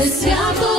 щасливе, це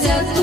just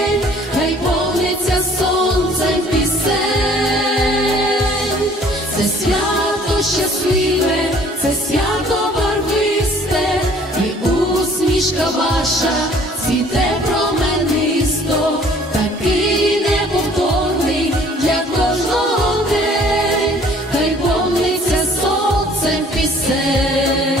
ваша цвіте променисто, такий неповторний для кожного день, хай повниться сонцем пісень.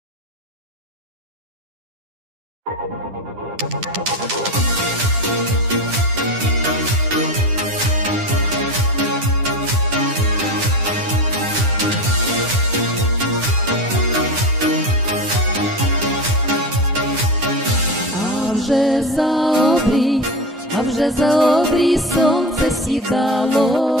Вже за обрій сонце сідало,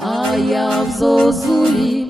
а я в зозулі,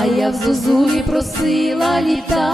а я в зозулі просила літа.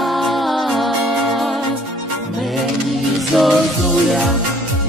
Мені зозуля,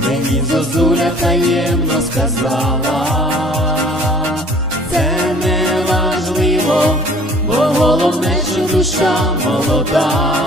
мені зозуля таємно сказала, це не важливо, бо головне, що душа молода.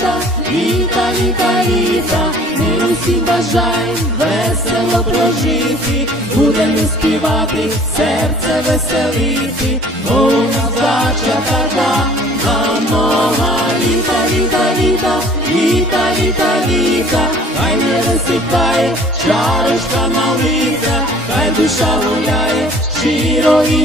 Літа, літа, літа, літа, ми усім бажаєм весело прожити, будемо співати, серце веселити, бо у нас дача така, нам нога літа, літа, літа, літа, літа, літа, хай не висипає чарочка налита, хай душа гуляє щиро і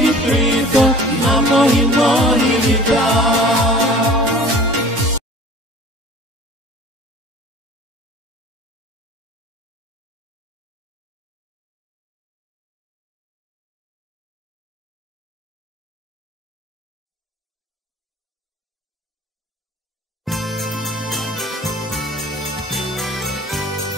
відкрито, на многі многі літа.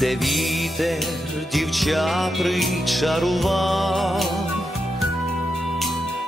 Де вітер дівча причарував,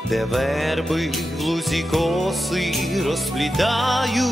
де верби в лузі коси розплітають,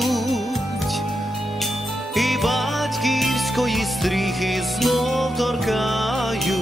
і батьківської стріхи знов торкають,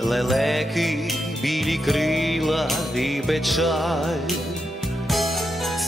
лелеки, білі крила і печаль.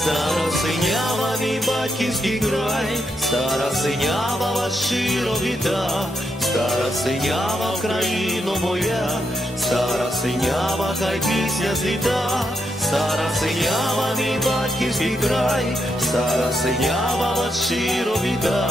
Старосе синява, мій батьківський край, стара синява вас щиро віта, стара синява Україно моя, стара синява, хай пісня зліта, стара синява, мій батьківський край, стара синява вас щиро віта,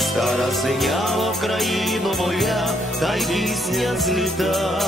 стара синява Україно моя, хай пісня зліта.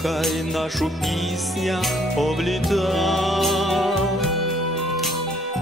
Слухай нашу пісня обліта,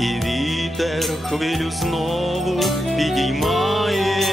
і вітер хвилю знову підіймає,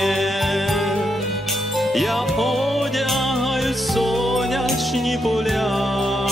я одягаю сонячні поля,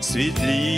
світліє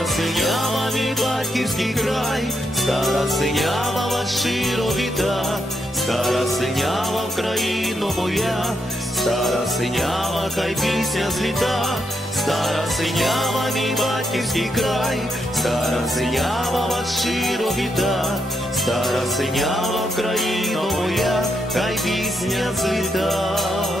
стара синява Україно моя, стара синява, хай пісня зліта, стара синява мій батьківський край, стара синява вас щиро віта, стара синява Україно моя, хай пісня зліта.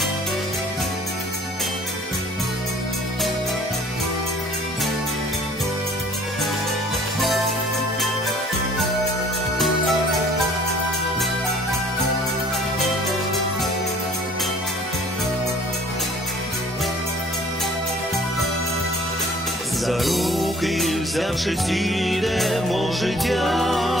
Взявшись, йдемо в життя,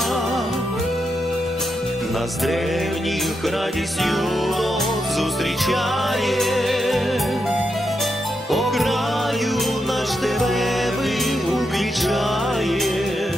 нас древніх радістю зустрічає, по краю наш тебе увічає,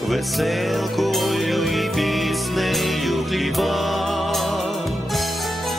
веселкою і піснею хліба.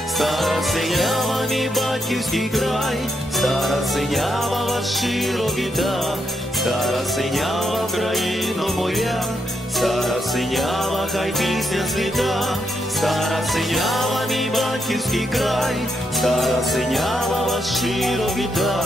Стара синява, мій батьківський край, стара синява вас щиро віта, стара синява країно моя, стара синява, хай пісня зліта, стара синява, мій батьківський край, стара синява вас щиро віта,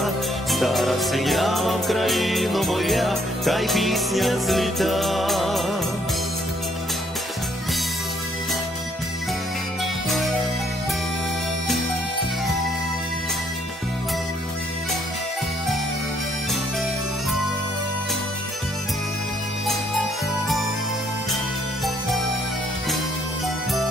стара синява Україно моя, хай пісня зліта.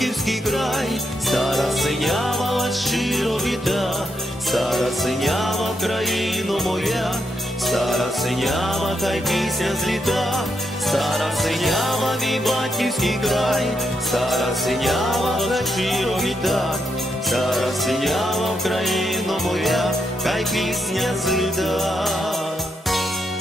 Батьківський край, стара синява вас щиро віта, стара синява країно моя, стара синява, хай пісня зліта, стара синява, мій батьківський край, стара синява, хай щиро віта, стара синява Україно моя, хай пісня зліта.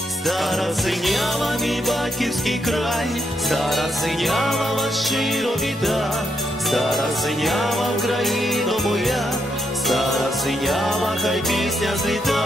Стара синява, мій батьківський край, стара синява вас щиро віта, стара синява Україно моя, стара синява, хай пісня зліта,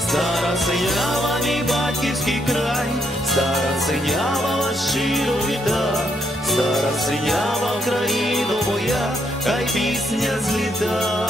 стара синява, мій батьківський край, стара синява вас щиро віта, стара синява Україно моя, хай пісня зліта,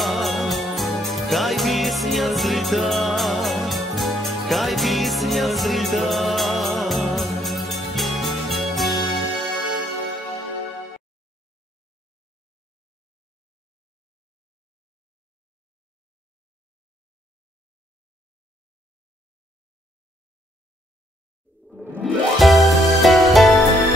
хай пісня зліта. Хай пісня зліта.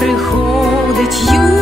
приходить.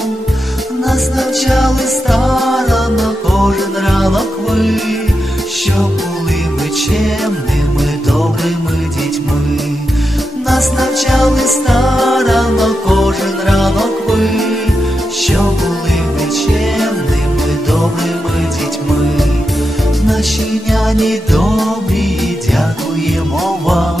Вітчизняні добрі, дякуємо вам,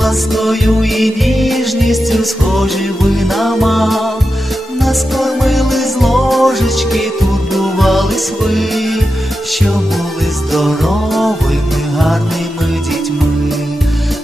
ласкою і ніжністю схожі ви на мам, нас кормили з ложечки, турбувались ви, що були здоровими, гарними дітьми,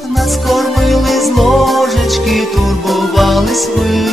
нас кормили з ложечки, турбувались ви,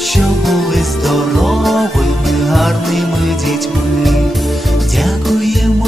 що були здоровими, гарними дітьми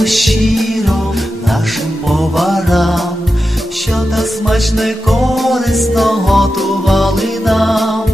щиро нашим поварам, що так смачне корисно готували нам,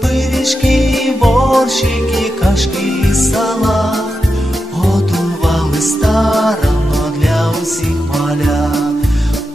пиріжки, борщики, кашки і салат готували старано для усіх малян,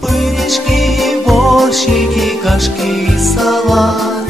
пиріжки, борщики, кашки і салат,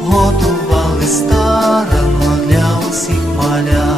готували старано для усіх малян.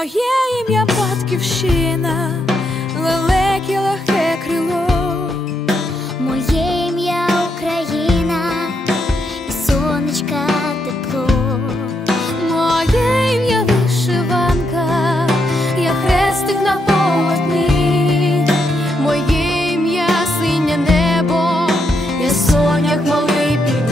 Oh, yeah.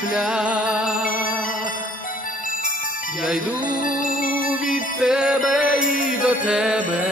Шлях, я йду від тебе і до тебе,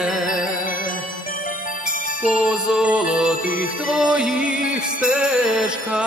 по золотих твоїх стежках.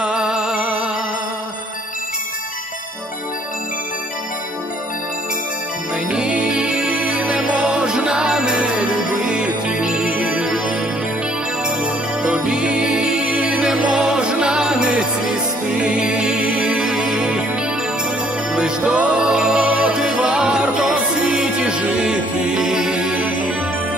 Мені не можна не любити, тобі